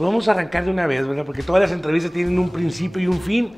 Pues vamos a arrancar de una vez, ¿verdad? Porque todas las entrevistas tienen un principio y un fin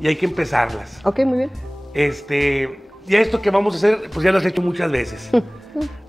y hay que empezarlas. Ok, muy bien. Este, ya esto que vamos a hacer, pues ya lo has hecho muchas veces.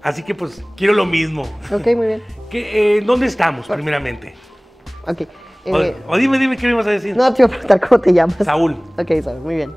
Así que pues quiero lo mismo. Ok, muy bien. ¿Qué, eh, ¿Dónde estamos, primeramente? Ok. Eh, o dime, dime, ¿qué me vas a decir? no te iba a preguntar cómo te llamas. Saúl. Ok, Saúl, muy bien.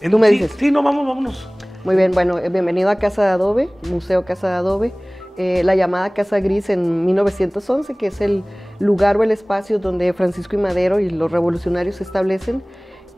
En- Tú me sí, dices. Sí, no, vamos, vámonos. Muy bien, bueno, eh, bienvenido a Casa de Adobe, Museo Casa de Adobe. Eh, la llamada Casa Gris en 1911, que es el lugar o el espacio donde Francisco y Madero y los revolucionarios se establecen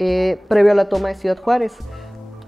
eh, previo a la toma de Ciudad Juárez.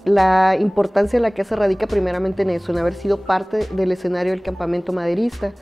La importancia de la casa radica primeramente en eso, en haber sido parte del escenario del campamento maderista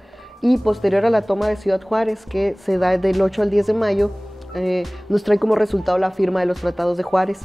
y posterior a la toma de Ciudad Juárez, que se da del 8 al 10 de mayo, eh, nos trae como resultado la firma de los tratados de Juárez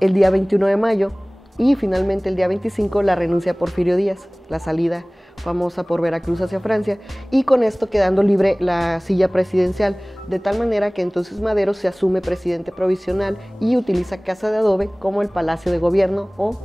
el día 21 de mayo y finalmente el día 25 la renuncia de Porfirio Díaz, la salida famosa por Veracruz hacia Francia, y con esto quedando libre la silla presidencial, de tal manera que entonces Madero se asume presidente provisional y utiliza Casa de Adobe como el Palacio de Gobierno o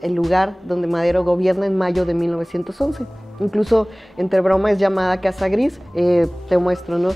el lugar donde Madero gobierna en mayo de 1911. Incluso entre broma es llamada Casa Gris, eh, te muestro, ¿no?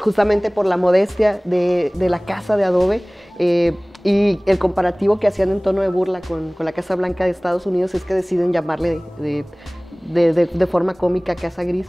Justamente por la modestia de, la Casa de Adobe eh, y el comparativo que hacían en tono de burla con, la Casa Blanca de Estados Unidos es que deciden llamarle de, forma cómica Casa Gris,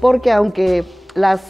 porque aunque las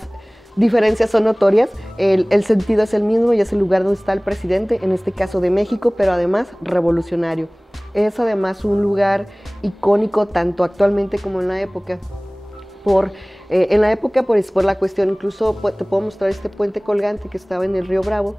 diferencias son notorias, el sentido es el mismo y es el lugar donde está el presidente, en este caso de México, pero además revolucionario. Es además un lugar icónico tanto actualmente como en la época. Eh, en la época, pues, por la cuestión, incluso pu- te puedo mostrar este puente colgante que estaba en el río Bravo,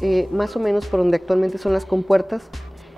eh, más o menos por donde actualmente son las compuertas.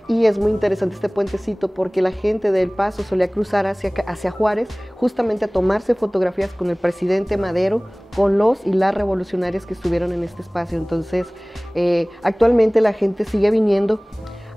Y es muy interesante este puentecito porque la gente del Paso solía cruzar hacia, hacia Juárez justamente a tomarse fotografías con el presidente Madero, con los y las revolucionarias que estuvieron en este espacio. Entonces, eh, actualmente la gente sigue viniendo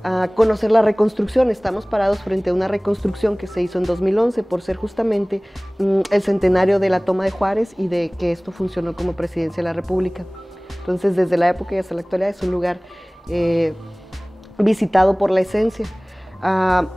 a conocer la reconstrucción. Estamos parados frente a una reconstrucción que se hizo en 2011 por ser justamente mm, el centenario de la toma de Juárez y de que esto funcionó como presidencia de la República. Entonces, desde la época y hasta la actualidad es un lugar eh, visitado por la esencia. Ah,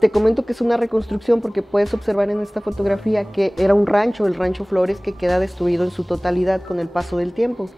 te comento que es una reconstrucción porque puedes observar en esta fotografía que era un rancho, el rancho Flores, que queda destruido en su totalidad con el paso del tiempo.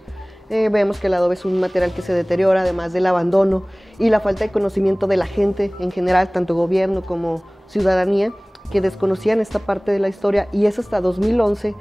Eh, vemos que el adobe es un material que se deteriora, además del abandono y la falta de conocimiento de la gente en general, tanto gobierno como ciudadanía, que desconocían esta parte de la historia y es hasta 2011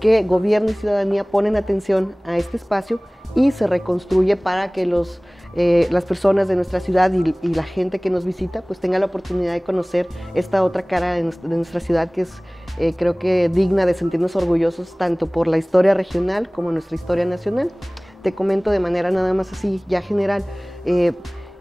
que gobierno y ciudadanía ponen atención a este espacio y se reconstruye para que los, eh, las personas de nuestra ciudad y, la gente que nos visita pues tenga la oportunidad de conocer esta otra cara de nuestra ciudad que es eh, creo que digna de sentirnos orgullosos tanto por la historia regional como nuestra historia nacional. Te comento de manera nada más así ya general eh,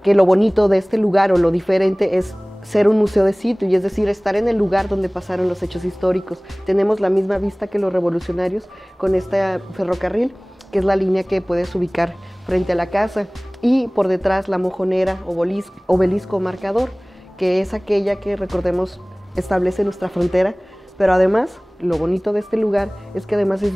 que lo bonito de este lugar o lo diferente es ser un museo de sitio, y es decir, estar en el lugar donde pasaron los hechos históricos. Tenemos la misma vista que los revolucionarios con este ferrocarril, que es la línea que puedes ubicar frente a la casa, y por detrás la mojonera, obelisco, obelisco marcador, que es aquella que, recordemos, establece nuestra frontera, pero además, lo bonito de este lugar es que además es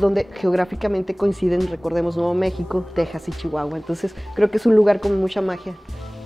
donde geográficamente coinciden, recordemos, Nuevo México, Texas y Chihuahua. Entonces, creo que es un lugar con mucha magia,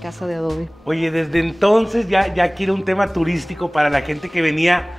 Casa de Adobe. Oye, desde entonces ya, ya quiero un tema turístico para la gente que venía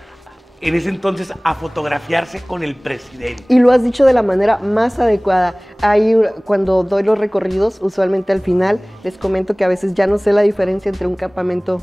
en ese entonces a fotografiarse con el presidente. Y lo has dicho de la manera más adecuada. Ahí cuando doy los recorridos, usualmente al final les comento que a veces ya no sé la diferencia entre un campamento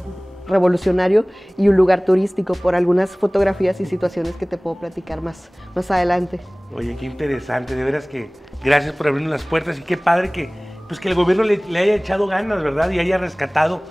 revolucionario y un lugar turístico por algunas fotografías y situaciones que te puedo platicar más, más adelante. Oye, qué interesante, de veras que gracias por abrirnos las puertas y qué padre que, pues que el gobierno le, le haya echado ganas, ¿verdad? Y haya rescatado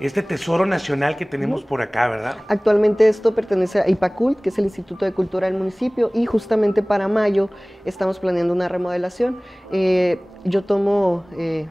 este tesoro nacional que tenemos por acá, ¿verdad? Actualmente esto pertenece a IPACULT, que es el Instituto de Cultura del municipio, y justamente para mayo estamos planeando una remodelación. Eh, yo tomo eh,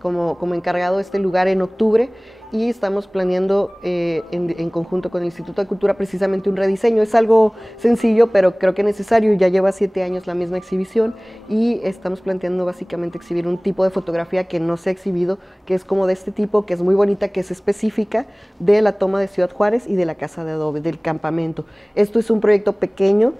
como, como encargado este lugar en octubre y estamos planeando eh, en, conjunto con el Instituto de Cultura precisamente un rediseño. Es algo sencillo, pero creo que necesario. Ya lleva siete años la misma exhibición y estamos planteando básicamente exhibir un tipo de fotografía que no se ha exhibido, que es como de este tipo, que es muy bonita, que es específica de la toma de Ciudad Juárez y de la Casa de Adobe, del campamento. Esto es un proyecto pequeño,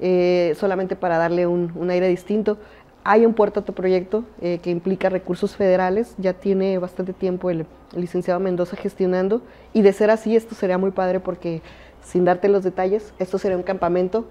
eh, solamente para darle un, un aire distinto. Hay un puerto otro proyecto eh, que implica recursos federales, ya tiene bastante tiempo el, el, licenciado Mendoza gestionando y de ser así esto sería muy padre porque sin darte los detalles, esto sería un campamento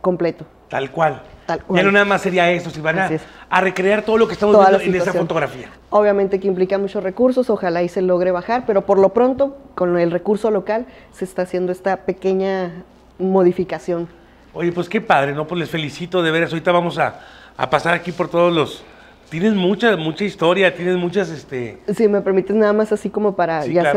completo. Tal cual. Tal Ya no nada más sería eso, si van a, es. a recrear todo lo que estamos Toda viendo en esa fotografía. Obviamente que implica muchos recursos, ojalá y se logre bajar, pero por lo pronto, con el recurso local, se está haciendo esta pequeña modificación. Oye, pues qué padre, ¿no? Pues les felicito de veras. Ahorita vamos a, a pasar aquí por todos los... Tienes mucha, mucha historia, tienes muchas, este... Si me permites nada más así como para Sí, ya claro.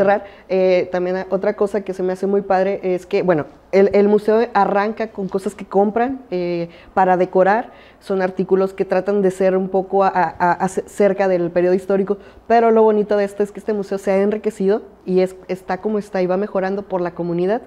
cerrar, eh, también otra cosa que se me hace muy padre es que, bueno, el, el museo arranca con cosas que compran eh, para decorar, son artículos que tratan de ser un poco a- a- a- cerca del periodo histórico, pero lo bonito de esto es que este museo se ha enriquecido y es, está como está y va mejorando por la comunidad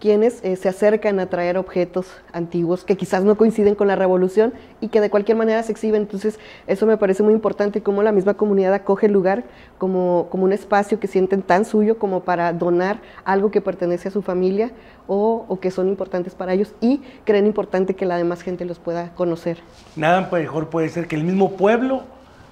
quienes eh, se acercan a traer objetos antiguos que quizás no coinciden con la revolución y que de cualquier manera se exhiben. Entonces, eso me parece muy importante, cómo la misma comunidad acoge el lugar como, como un espacio que sienten tan suyo como para donar algo que pertenece a su familia o, o que son importantes para ellos y creen importante que la demás gente los pueda conocer. Nada mejor puede ser que el mismo pueblo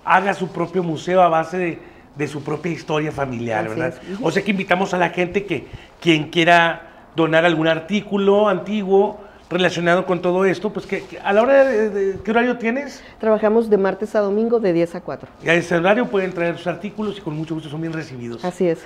haga su propio museo a base de, de su propia historia familiar, Así ¿verdad? es. O sea que invitamos a la gente que quien quiera donar algún artículo antiguo relacionado con todo esto, pues que, que a la hora de, de- ¿qué horario tienes? Trabajamos de martes a domingo de 10 a 4. Y a ese horario pueden traer sus artículos y con mucho gusto son bien recibidos. Así es.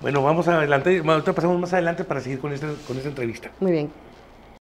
Bueno, vamos adelante, ahorita pasamos más adelante para seguir con esta, con esta entrevista. Muy bien.